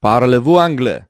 Parlez-vous anglais?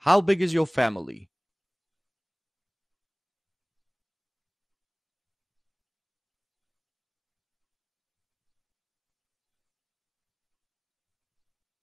How big is your family?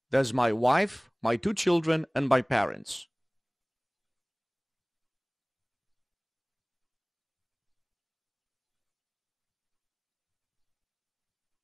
There's my wife, my two children, and my parents.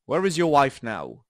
Where is your wife now?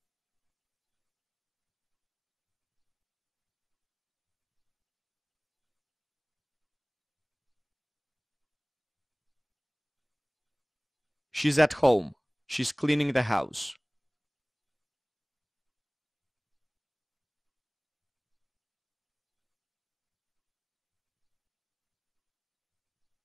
She's at home. She's cleaning the house.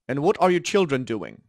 And what are your children doing?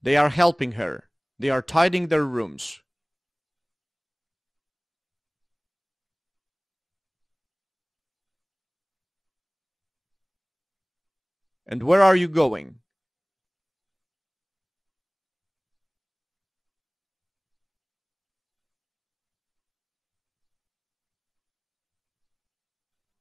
They are helping her. They are tidying their rooms. And where are you going?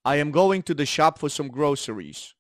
I am going to the shop for some groceries.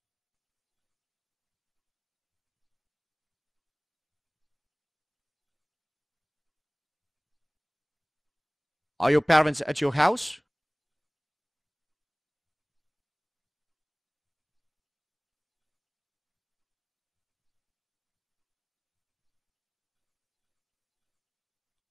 Are your parents at your house?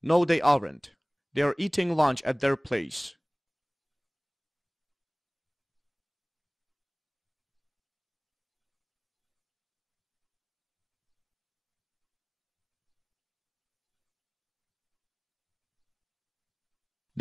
No, they aren't. They are eating lunch at their place.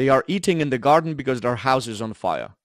They are eating in the garden because their house is on fire.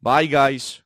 Bye guys.